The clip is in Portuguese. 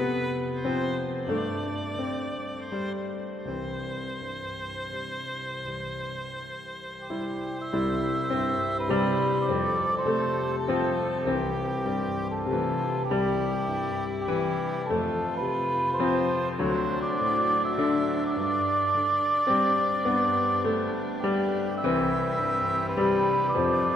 Música